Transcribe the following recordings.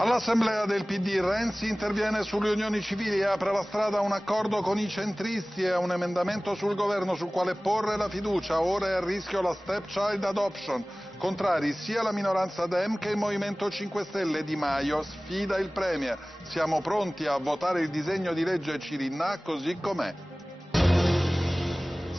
All'assemblea del PD Renzi interviene sulle unioni civili e apre la strada a un accordo con i centristi e a un emendamento sul governo sul quale porre la fiducia. Ora è a rischio la stepchild adoption. Contrari sia la minoranza Dem che il Movimento 5 Stelle. Di Maio sfida il Premier. Siamo pronti a votare il disegno di legge Cirinna così com'è.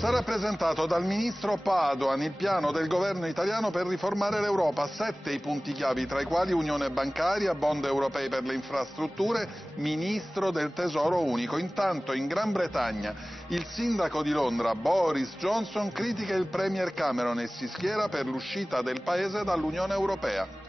Sarà presentato dal ministro Padoan il piano del governo italiano per riformare l'Europa, sette i punti chiavi, tra i quali unione bancaria, bond europei per le infrastrutture, ministro del tesoro unico. Intanto in Gran Bretagna il sindaco di Londra Boris Johnson critica il premier Cameron e si schiera per l'uscita del paese dall'Unione Europea.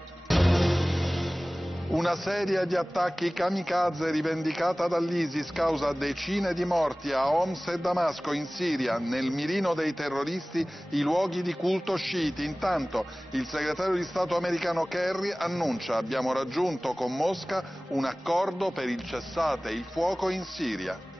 Una serie di attacchi kamikaze rivendicata dall'ISIS causa decine di morti a Homs e Damasco in Siria, nel mirino dei terroristi i luoghi di culto sciiti. Intanto il segretario di Stato americano Kerry annuncia abbiamo raggiunto con Mosca un accordo per il cessate il fuoco in Siria.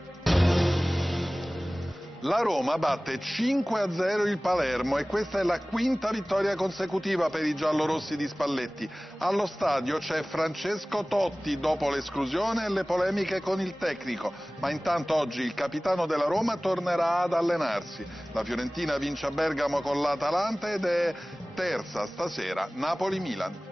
La Roma batte 5-0 il Palermo e questa è la quinta vittoria consecutiva per i giallorossi di Spalletti. Allo stadio c'è Francesco Totti dopo l'esclusione e le polemiche con il tecnico, ma intanto oggi il capitano della Roma tornerà ad allenarsi. La Fiorentina vince a Bergamo con l'Atalanta ed è terza stasera Napoli-Milan.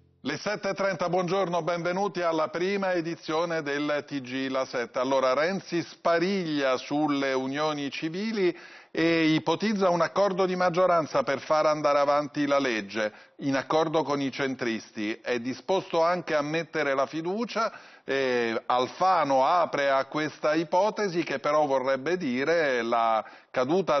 7.30, buongiorno, benvenuti alla prima edizione del TG La 7. Allora, Renzi spariglia sulle unioni civili e ipotizza un accordo di maggioranza per far andare avanti la legge, in accordo con i centristi. È disposto anche a mettere la fiducia, eh, Alfano apre a questa ipotesi che però vorrebbe dire la caduta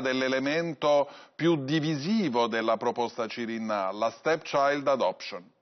dell'elemento più divisivo della proposta Cirinna, la stepchild adoption.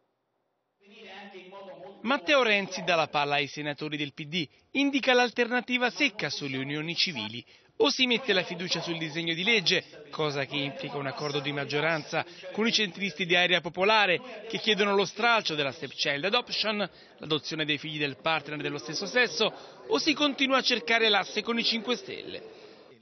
Matteo Renzi dà la palla ai senatori del PD, indica l'alternativa secca sulle unioni civili. O si mette la fiducia sul disegno di legge, cosa che implica un accordo di maggioranza con i centristi di Area Popolare che chiedono lo stralcio della stepchild adoption, l'adozione dei figli del partner dello stesso sesso, o si continua a cercare l'asse con i 5 Stelle.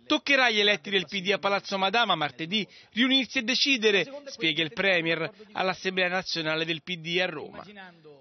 Toccherà agli eletti del PD a Palazzo Madama martedì riunirsi e decidere, spiega il Premier all'Assemblea nazionale del PD a Roma.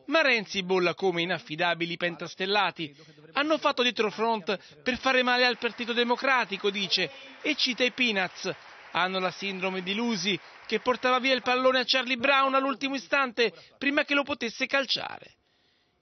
Ma Renzi bolla come inaffidabili pentastellati. Hanno fatto dietro front per fare male al Partito Democratico, dice, e cita i Peanuts. Hanno la sindrome di Lusi, che portava via il pallone a Charlie Brown all'ultimo istante prima che lo potesse calciare.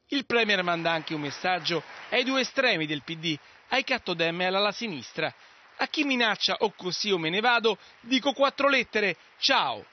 Il Premier manda anche un messaggio ai due estremi del PD, ai Cattodem e alla sinistra, a chi minaccia o così o me ne vado, dico quattro lettere, ciao.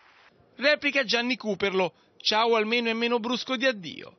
Replica Gianni Cooperlo, ciao almeno è meno brusco di addio.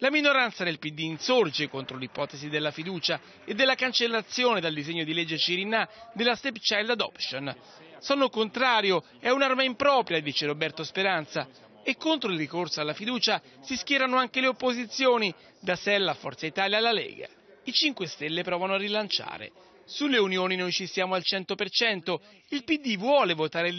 La minoranza del PD insorge contro l'ipotesi della fiducia e della cancellazione dal disegno di legge Cirinà della stepchild adoption. Sono contrario, è un'arma impropria, dice Roberto Speranza. E contro il ricorso alla fiducia si schierano anche le opposizioni, da Sella, Forza Italia alla Lega. I 5 Stelle provano a rilanciare. Sulle unioni noi ci siamo al 100%. Il PD vuole votare il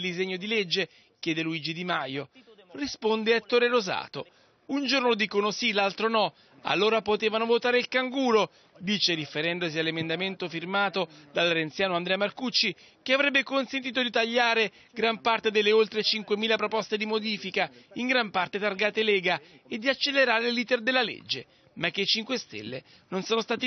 disegno di legge? chiede Luigi Di Maio. Risponde Ettore Rosato. Un giorno dicono sì, l'altro no. Allora potevano votare il canguro, dice riferendosi all'emendamento firmato dal renziano Andrea Marcucci, che avrebbe consentito di tagliare gran parte delle oltre 5.000 proposte di modifica, in gran parte targate Lega, e di accelerare l'iter della legge, ma che i 5 Stelle non sono stati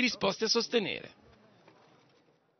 disposti a sostenere.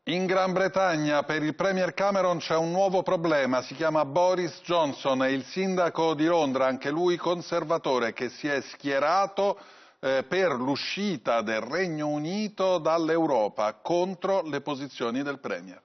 In Gran Bretagna per il Premier Cameron c'è un nuovo problema, si chiama Boris Johnson, è il sindaco di Londra, anche lui conservatore, che si è schierato eh, per l'uscita del Regno Unito dall'Europa contro le posizioni del Premier.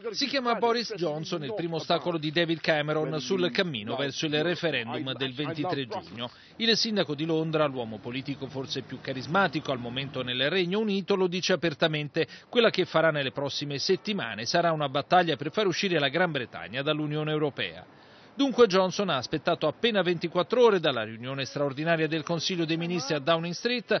Si chiama Boris Johnson, il primo ostacolo di David Cameron sul cammino verso il referendum del 23 giugno. Il sindaco di Londra, l'uomo politico forse più carismatico al momento nel Regno Unito, lo dice apertamente. Quella che farà nelle prossime settimane sarà una battaglia per far uscire la Gran Bretagna dall'Unione Europea. Dunque Johnson ha aspettato appena 24 ore dalla riunione straordinaria del Consiglio dei Ministri a Downing Street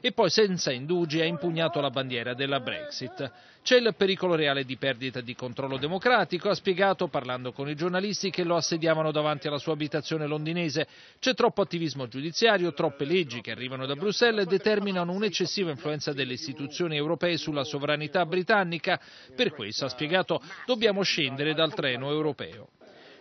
e poi senza indugi ha impugnato la bandiera della Brexit. C'è il pericolo reale di perdita di controllo democratico, ha spiegato parlando con i giornalisti che lo assediavano davanti alla sua abitazione londinese. C'è troppo attivismo giudiziario, troppe leggi che arrivano da Bruxelles e determinano un'eccessiva influenza delle istituzioni europee sulla sovranità britannica. Per questo, ha spiegato, dobbiamo scendere dal treno europeo.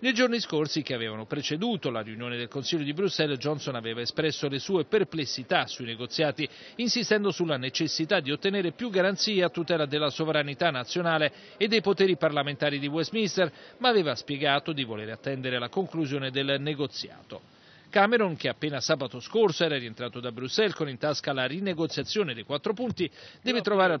Nei giorni scorsi che avevano preceduto la riunione del Consiglio di Bruxelles, Johnson aveva espresso le sue perplessità sui negoziati, insistendo sulla necessità di ottenere più garanzie a tutela della sovranità nazionale e dei poteri parlamentari di Westminster, ma aveva spiegato di voler attendere la conclusione del negoziato. Cameron, che appena sabato scorso era rientrato da Bruxelles con in tasca la rinegoziazione dei quattro punti, deve trovare al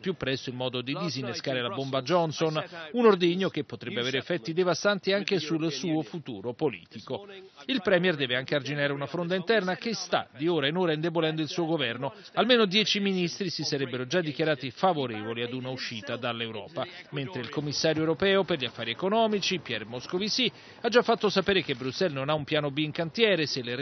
più presto il modo di disinnescare la bomba Johnson, un ordigno che potrebbe avere effetti devastanti anche sul suo futuro politico. Il Premier deve anche arginare una fronda interna che sta di ora in ora indebolendo il suo governo. Almeno dieci ministri si sarebbero già dichiarati favorevoli ad una uscita dall'Europa, mentre il commissario europeo per gli affari economici, Pierre Moscovici, ha già fatto sapere che Bruxelles non ha un piano B in cantiere se le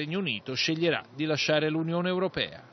Regno Unito sceglierà di lasciare l'Unione Europea.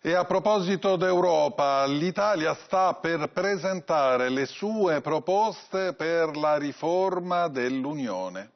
E a proposito d'Europa, l'Italia sta per presentare le sue proposte per la riforma dell'Unione.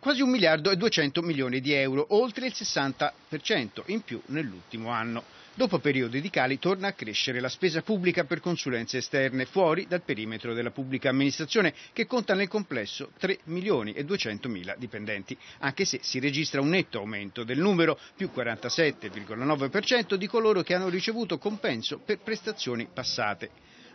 Quasi un miliardo e 200 milioni di euro, oltre il 60% in più nell'ultimo anno. Dopo periodi di cali torna a crescere la spesa pubblica per consulenze esterne fuori dal perimetro della pubblica amministrazione che conta nel complesso 3 milioni e 200 mila dipendenti, anche se si registra un netto aumento del numero, più 47,9% di coloro che hanno ricevuto compenso per prestazioni passate.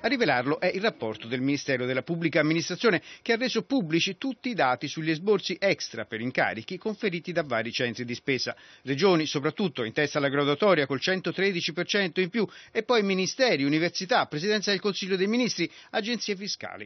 A rivelarlo è il rapporto del Ministero della Pubblica Amministrazione che ha reso pubblici tutti i dati sugli esborsi extra per incarichi conferiti da vari centri di spesa. Regioni, soprattutto in testa alla graduatoria col 113% in più, e poi ministeri, università, Presidenza del Consiglio dei Ministri, agenzie fiscali.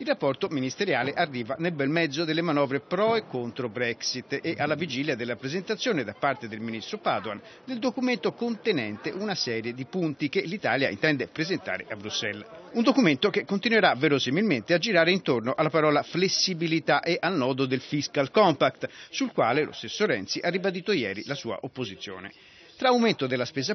Il rapporto ministeriale arriva nel bel mezzo delle manovre pro e contro Brexit e alla vigilia della presentazione da parte del ministro Padoan del documento contenente una serie di punti che l'Italia intende presentare a Bruxelles. Un documento che continuerà verosimilmente a girare intorno alla parola flessibilità e al nodo del fiscal compact, sul quale lo stesso Renzi ha ribadito ieri la sua opposizione tra aumento della spesa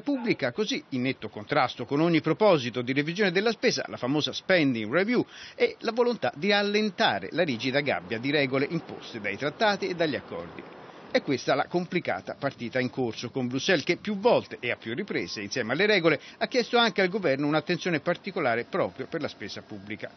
pubblica, così in netto contrasto con ogni proposito di revisione della spesa, la famosa spending review, e la volontà di allentare la rigida gabbia di regole imposte dai trattati e dagli accordi. È questa la complicata partita in corso con Bruxelles che più volte e a più riprese, insieme alle regole, ha chiesto anche al governo un'attenzione particolare proprio per la spesa pubblica.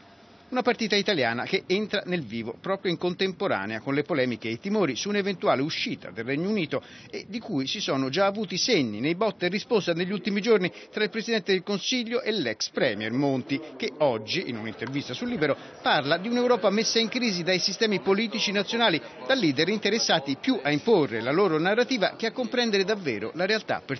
Una partita italiana che entra nel vivo proprio in contemporanea con le polemiche e i timori su un'eventuale uscita del Regno Unito e di cui si sono già avuti segni nei botte e risposta negli ultimi giorni tra il Presidente del Consiglio e l'ex Premier Monti, che oggi, in un'intervista sul Libero, parla di un'Europa messa in crisi dai sistemi politici nazionali, da leader interessati più a imporre la loro narrativa che a comprendere davvero la realtà per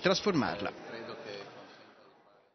trasformarla.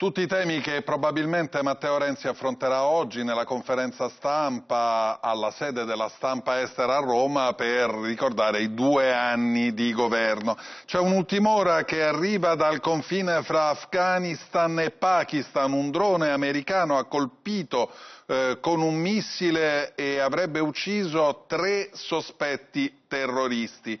Tutti i temi che probabilmente Matteo Renzi affronterà oggi nella conferenza stampa alla sede della stampa estera a Roma per ricordare i due anni di governo. C'è un'ultima ora che arriva dal confine fra Afghanistan e Pakistan. Un drone americano ha colpito eh, con un missile e avrebbe ucciso tre sospetti terroristi,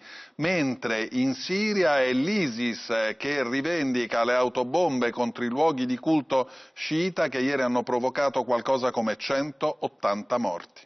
mentre in Siria è l'ISIS eh, che rivendica le autobombe contro i luoghi di culto sciita che ieri hanno provocato qualcosa come 180 morti.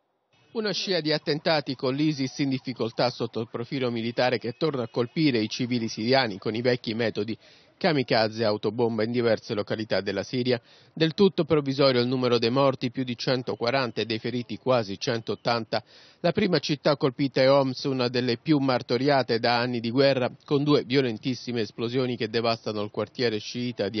Una scia di attentati con l'ISIS in difficoltà sotto il profilo militare che torna a colpire i civili siriani con i vecchi metodi kamikaze autobomba in diverse località della Siria, del tutto provvisorio il numero dei morti, più di 140 e dei feriti quasi 180. La prima città colpita è Homs, una delle più martoriate da anni di guerra, con due violentissime esplosioni che devastano il quartiere sciita di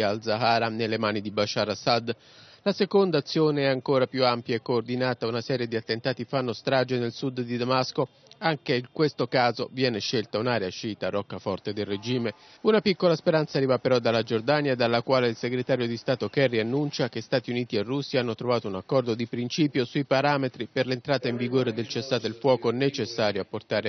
Al-Zahara nelle mani di Bashar Assad. La seconda azione è ancora più ampia e coordinata, una serie di attentati fanno strage nel sud di Damasco, anche in questo caso viene scelta un'area sciita, roccaforte del regime. Una piccola speranza arriva però dalla Giordania, dalla quale il segretario di Stato Kerry annuncia che Stati Uniti e Russia hanno trovato un accordo di principio sui parametri per l'entrata in vigore del cessate il fuoco necessario a portare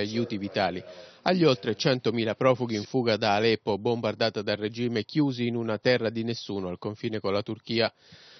aiuti vitali agli oltre 100.000 profughi in fuga da Aleppo, bombardata dal regime, chiusi in una terra di nessuno al confine con la Turchia.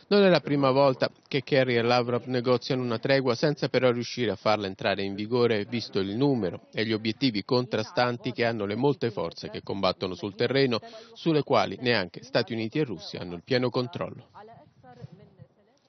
Non è la prima volta che Kerry e Lavrov negoziano una tregua senza però riuscire a farla entrare in vigore, visto il numero e gli obiettivi contrastanti che hanno le molte forze che combattono sul terreno, sulle quali neanche Stati Uniti e Russia hanno il pieno controllo.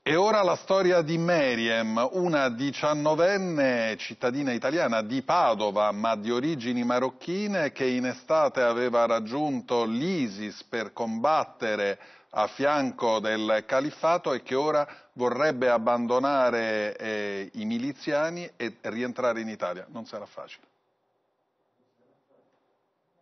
E ora la storia di Meriem, una diciannovenne cittadina italiana di Padova ma di origini marocchine che in estate aveva raggiunto l'ISIS per combattere a fianco del califfato e che ora vorrebbe abbandonare eh, i miliziani e rientrare in Italia. Non sarà facile.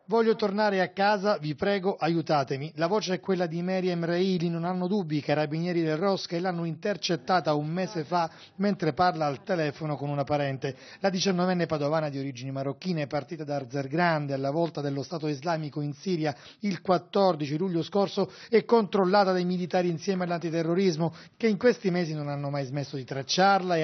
Voglio tornare a casa, vi prego, aiutatemi. La voce è quella di Miriam Reili, non hanno dubbi i carabinieri del ROS che l'hanno intercettata un mese fa mentre parla al telefono con una parente. La diciannovenne padovana di origini marocchine è partita da Arzergrande alla volta dello Stato islamico in Siria il 14 luglio scorso e controllata dai militari insieme all'antiterrorismo che in questi mesi non hanno mai smesso di tracciarla e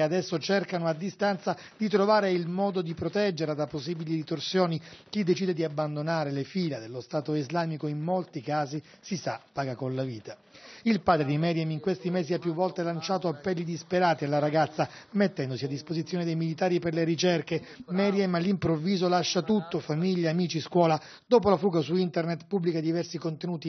adesso cercano a distanza di trovare il modo di proteggerla da possibili ritorsioni. Chi decide di abbandonare abbandonare le fila dello Stato islamico in molti casi, si sa, paga con la vita. Il padre di Meriam in questi mesi ha più volte lanciato appelli disperati alla ragazza, mettendosi a disposizione dei militari per le ricerche. Meriam all'improvviso lascia tutto, famiglia, amici, scuola. Dopo la fuga su internet pubblica diversi contenuti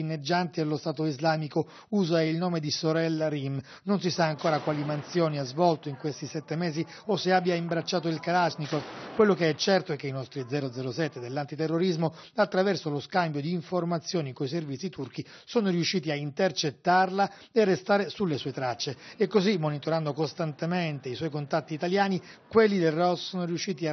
inneggianti allo Stato islamico, usa il nome di sorella Rim. Non si sa ancora quali mansioni ha svolto in questi sette mesi o se abbia imbracciato il Kalashnikov. Quello che è certo è che i nostri 007 dell'antiterrorismo, attraverso lo scambio di informazioni coi servizi turchi, sono riusciti a intercettare trovarla e restare sulle sue tracce. E così, monitorando costantemente i suoi contatti italiani, quelli del Ross sono riusciti a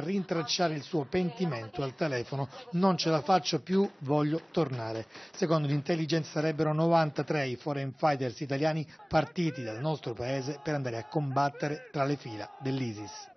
rintracciare il suo pentimento al telefono. Non ce la faccio più, voglio tornare. Secondo l'intelligence sarebbero 93 i foreign fighters italiani partiti dal nostro paese per andare a combattere tra le fila dell'ISIS.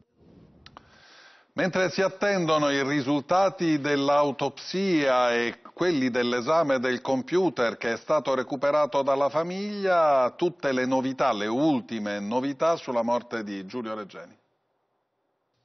Mentre si attendono i risultati dell'autopsia e quelli dell'esame del computer che è stato recuperato dalla famiglia, tutte le novità, le ultime novità sulla morte di Giulio Reggeni.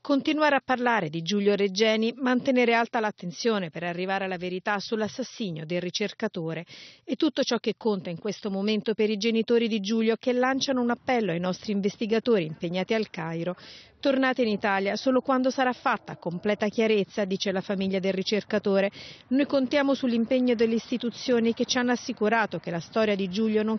Continuare a parlare di Giulio Reggeni, mantenere alta l'attenzione per arrivare alla verità sull'assassinio del ricercatore e tutto ciò che conta in questo momento per i genitori di Giulio che lanciano un appello ai nostri investigatori impegnati al Cairo. Tornate in Italia solo quando sarà fatta completa chiarezza, dice la famiglia del ricercatore. Noi contiamo sull'impegno delle istituzioni che ci hanno assicurato che la storia di Giulio non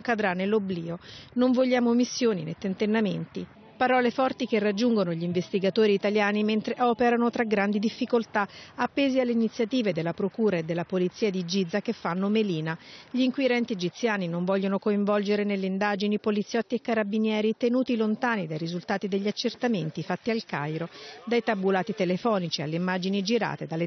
cadrà nell'oblio. Non vogliamo missioni né tentennamenti. Parole forti che raggiungono gli investigatori italiani mentre operano tra grandi difficoltà, appesi alle iniziative della Procura e della Polizia di Giza che fanno melina. Gli inquirenti egiziani non vogliono coinvolgere nelle indagini poliziotti e carabinieri tenuti lontani dai risultati degli accertamenti fatti al Cairo, dai tabulati telefonici alle immagini girate dalle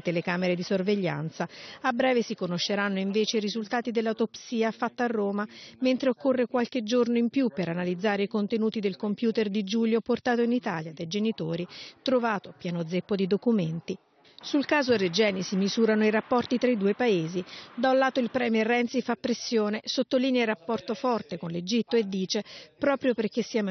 telecamere di sorveglianza. A breve si conosceranno invece i risultati dell'autopsia fatta a Roma, mentre occorre qualche giorno in più per analizzare i contenuti del computer di Giulio luglio portato in Italia dai genitori, trovato pieno zeppo di documenti. Sul caso Regeni si misurano i rapporti tra i due paesi. Da un lato il Premier Renzi fa pressione, sottolinea il rapporto forte con l'Egitto e dice proprio perché siamo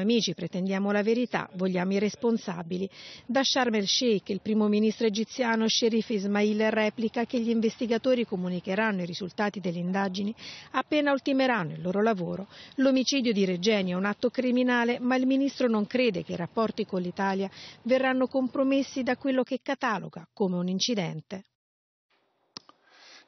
amici pretendiamo la verità, vogliamo i responsabili. Da Sharm el Sheikh il primo ministro egiziano Sherif Ismail replica che gli investigatori comunicheranno i risultati delle indagini appena ultimeranno il loro lavoro. L'omicidio di Regeni è un atto criminale, ma il ministro non crede che i rapporti con l'Italia verranno compromessi da quello che cataloga come un un incidente.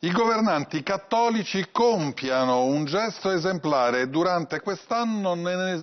I governanti cattolici compiano un gesto esemplare e durante quest'anno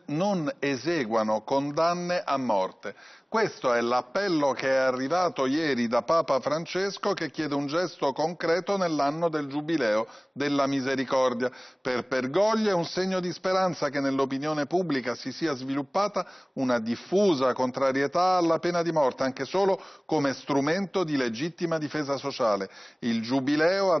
non eseguano condanne a morte. Questo è l'appello che è arrivato ieri da Papa Francesco che chiede un gesto concreto nell'anno del Giubileo della Misericordia. Per Pergoglia è un segno di speranza che nell'opinione pubblica si sia sviluppata una diffusa contrarietà alla pena di morte, anche solo come strumento di legittima difesa sociale. Il Giubileo, ha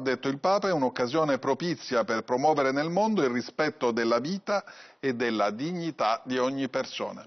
detto il Papa, è un'occasione propizia per promuovere nel mondo il rispetto della vita e della dignità di ogni persona.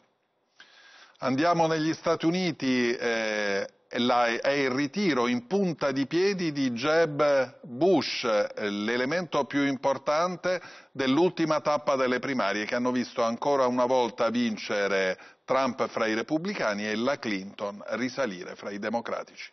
Andiamo negli Stati Uniti, eh, è il ritiro in punta di piedi di Jeb Bush, l'elemento più importante dell'ultima tappa delle primarie che hanno visto ancora una volta vincere Trump fra i repubblicani e la Clinton risalire fra i democratici.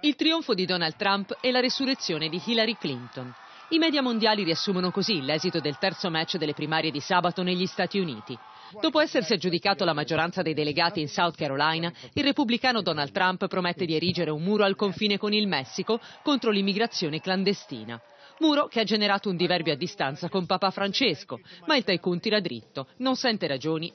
Il trionfo di Donald Trump e la resurrezione di Hillary Clinton. I media mondiali riassumono così l'esito del terzo match delle primarie di sabato negli Stati Uniti. Dopo essersi aggiudicato la maggioranza dei delegati in South Carolina, il repubblicano Donald Trump promette di erigere un muro al confine con il Messico contro l'immigrazione clandestina. Muro che ha generato un diverbio a distanza con Papa Francesco, ma il tycoon tira dritto, non sente ragioni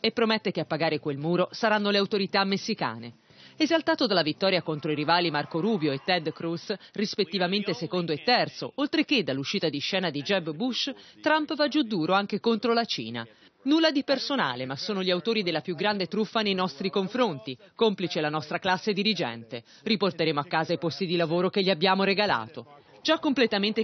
e promette che a pagare quel muro saranno le autorità messicane. Esaltato dalla vittoria contro i rivali Marco Rubio e Ted Cruz, rispettivamente secondo e terzo, oltre che dall'uscita di scena di Jeb Bush, Trump va giù duro anche contro la Cina. Nulla di personale, ma sono gli autori della più grande truffa nei nostri confronti, complice la nostra classe dirigente. Riporteremo a casa i posti di lavoro che gli abbiamo regalato. Già completamente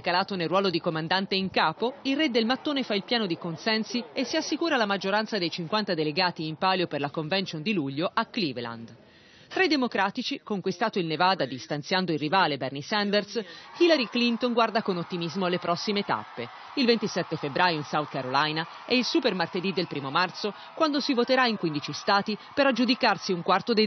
calato nel ruolo di comandante in capo, il re del mattone fa il piano di consensi e si assicura la maggioranza dei 50 delegati in palio per la convention di luglio a Cleveland. Tra i democratici, conquistato il Nevada distanziando il rivale Bernie Sanders, Hillary Clinton guarda con ottimismo alle prossime tappe. Il 27 febbraio in South Carolina e il super martedì del primo marzo, quando si voterà in 15 stati per aggiudicarsi un quarto dei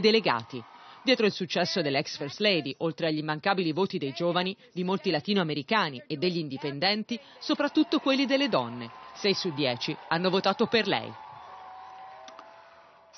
delegati. Dietro il successo dell'ex First Lady, oltre agli immancabili voti dei giovani, di molti latinoamericani e degli indipendenti, soprattutto quelli delle donne. 6 su 10 hanno votato per lei.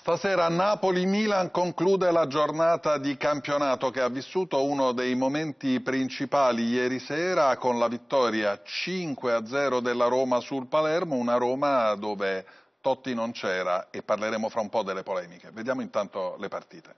Stasera Napoli-Milan conclude la giornata di campionato che ha vissuto uno dei momenti principali ieri sera con la vittoria 5-0 della Roma sul Palermo, una Roma dove Totti non c'era e parleremo fra un po' delle polemiche. Vediamo intanto le partite.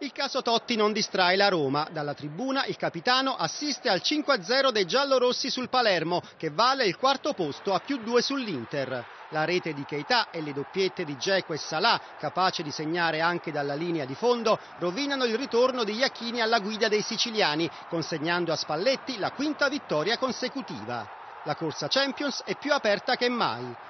Il caso Totti non distrae la Roma. Dalla tribuna il capitano assiste al 5-0 dei giallorossi sul Palermo, che vale il quarto posto a più due sull'Inter. La rete di Keita e le doppiette di Geco e Salah, capace di segnare anche dalla linea di fondo, rovinano il ritorno di Iachini alla guida dei siciliani, consegnando a Spalletti la quinta vittoria consecutiva. La corsa Champions è più aperta che mai.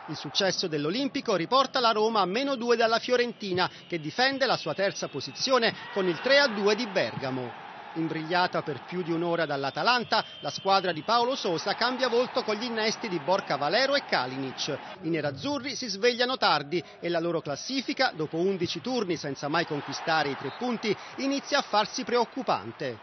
Il successo dell'Olimpico riporta la Roma a meno due dalla Fiorentina, che difende la sua terza posizione con il 3-2 di Bergamo. Imbrigliata per più di un'ora dall'Atalanta, la squadra di Paolo Sosa cambia volto con gli innesti di Borca Valero e Kalinic. I nerazzurri si svegliano tardi e la loro classifica, dopo 11 turni senza mai conquistare i tre punti, inizia a farsi preoccupante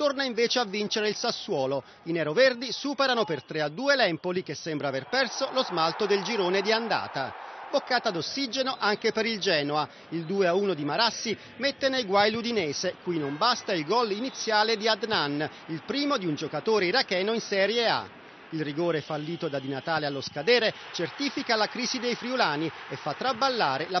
torna invece a vincere il Sassuolo. I neroverdi superano per 3-2 l'Empoli che sembra aver perso lo smalto del girone di andata boccata d'ossigeno anche per il Genoa. Il 2-1 di Marassi mette nei guai l'Udinese, cui non basta il gol iniziale di Adnan, il primo di un giocatore iracheno in Serie A. Il rigore fallito da Di Natale allo scadere certifica la crisi dei friulani e fa traballare la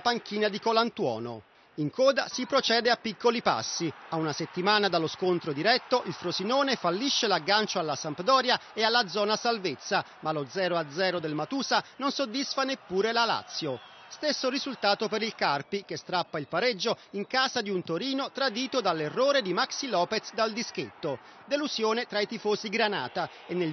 panchina di Colantuono. In coda si procede a piccoli passi. A una settimana dallo scontro diretto, il Frosinone fallisce l'aggancio alla Sampdoria e alla zona salvezza, ma lo 0-0 del Matusa non soddisfa neppure la Lazio. Stesso risultato per il Carpi, che strappa il pareggio in casa di un Torino tradito dall'errore di Maxi Lopez dal dischetto. Delusione tra i tifosi Granata e nel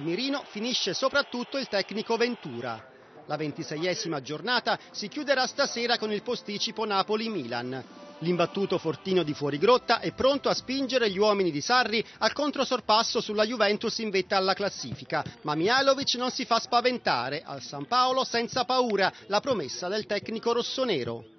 mirino finisce soprattutto il tecnico Ventura. La ventiseiesima giornata si chiuderà stasera con il posticipo Napoli-Milan. L'imbattuto Fortino di Fuorigrotta è pronto a spingere gli uomini di Sarri al controsorpasso sulla Juventus in vetta alla classifica, ma Mihailovic non si fa spaventare, al San Paolo senza paura, la promessa del tecnico rossonero.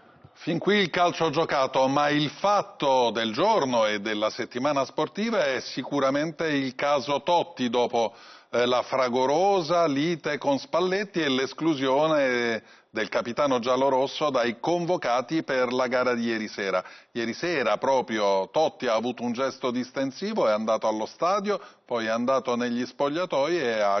Fin qui il calcio giocato, ma il fatto del giorno e della settimana sportiva è sicuramente il caso Totti dopo eh, la fragorosa lite con Spalletti e l'esclusione del capitano giallorosso dai convocati per la gara di ieri sera. Ieri sera proprio Totti ha avuto un gesto distensivo, è andato allo stadio, poi è andato negli spogliatoi e ha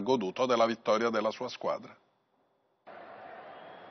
goduto della vittoria della sua squadra.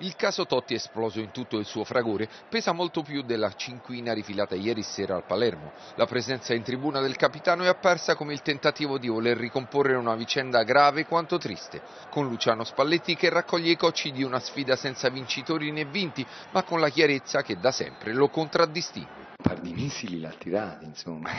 Il caso Totti, esploso in tutto il suo fragore, pesa molto più della cinquina rifilata ieri sera al Palermo. La presenza in tribuna del capitano è apparsa come il tentativo di voler ricomporre una vicenda grave quanto triste, con Luciano Spalletti che raccoglie i cocci di una sfida senza vincitori né vinti, ma con la chiarezza che da sempre lo contraddistingue. Par di missili l'ha tirati, insomma.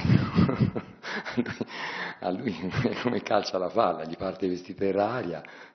a, lui, a come calcia la palla, gli parte vestita in aria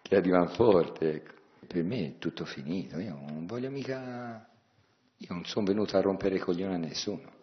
che arriva forte, ecco per me è tutto finito, io non voglio mica, io non sono venuto a rompere i coglioni a nessuno.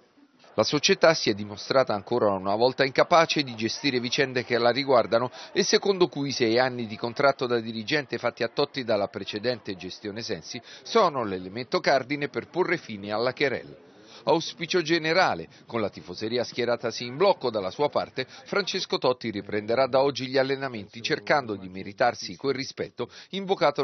La società si è dimostrata ancora una volta incapace di gestire vicende che la riguardano e secondo cui i sei anni di contratto da dirigente fatti a Totti dalla precedente gestione Sensi sono l'elemento cardine per porre fine alla querella. Auspicio generale, con la tifoseria schieratasi in blocco dalla sua parte, Francesco Totti riprenderà da oggi gli allenamenti cercando di meritarsi quel rispetto invocato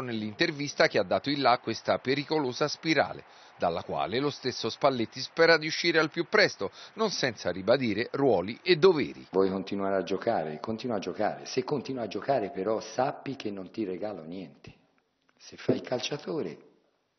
nell'intervista che ha dato il là questa pericolosa spirale dalla quale lo stesso Spalletti spera di uscire al più presto, non senza ribadire ruoli e doveri. Vuoi continuare a giocare? Continua a giocare. Se continua a giocare però sappi che non ti regalo niente. Se fai calciatore,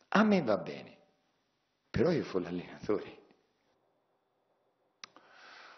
a me va bene. Però io fo l'allenatore.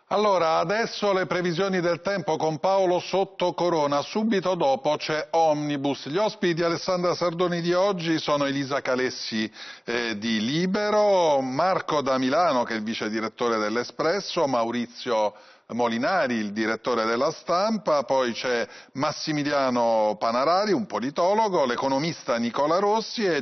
Allora, adesso le previsioni del tempo con Paolo Sotto Corona, subito dopo c'è Omnibus. Gli ospiti di Alessandra Sardoni di oggi sono Elisa Calessi eh, di Libero, Marco da Milano che è il vice direttore dell'Espresso, Maurizio Molinari, il direttore della stampa, poi c'è Massimiliano Panarari, un politologo, l'economista Nicola Rossi e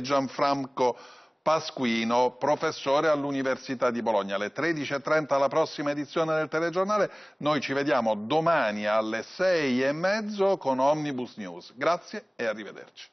Gianfranco Pasquino, professore all'Università di Bologna. Alle 13.30 la prossima edizione del telegiornale. Noi ci vediamo domani alle 6 e mezzo con Omnibus News. Grazie e arrivederci.